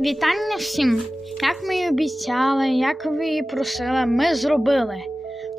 Вітання всім! Як ми і обіцяли, як ви і просили, ми зробили.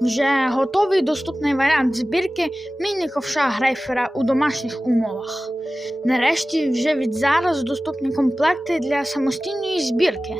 Вже готовий доступний варіант збірки міні-ковша грейфера у домашніх умовах. Нарешті, вже від зараз доступні комплекти для самостійної збірки.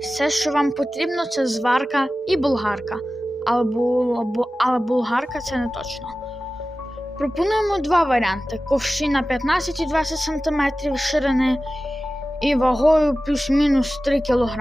Все, що вам потрібно, це зварка і болгарка. Бу- бу- але болгарка це не точно. Пропонуємо два варіанти: ковші на 15 і 20 см ширини і вагою плюс-мінус 3 кг.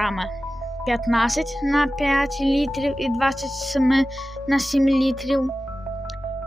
15 на 5 літрів і 27 на 7 літрів.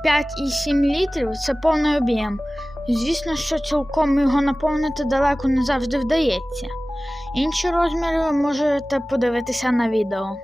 5,7 літрів це повний об'єм. Звісно, що цілком його наповнити далеко не завжди вдається. Інші розміри ви можете подивитися на відео.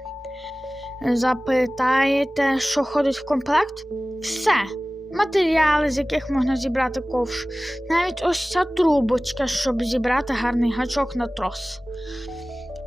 Запитаєте, що ходить в комплект? Все. Матеріали, з яких можна зібрати ковш, навіть ось ця трубочка, щоб зібрати гарний гачок на трос.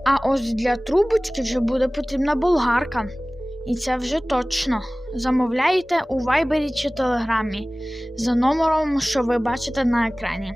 А ось для трубочки вже буде потрібна болгарка. І це вже точно. Замовляйте у Вайбері чи Телеграмі за номером, що ви бачите на екрані.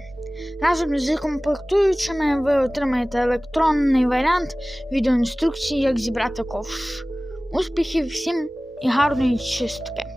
Разом з комплектуючими ви отримаєте електронний варіант відеоінструкції, як зібрати ковш. Успіхів всім і гарної чистки!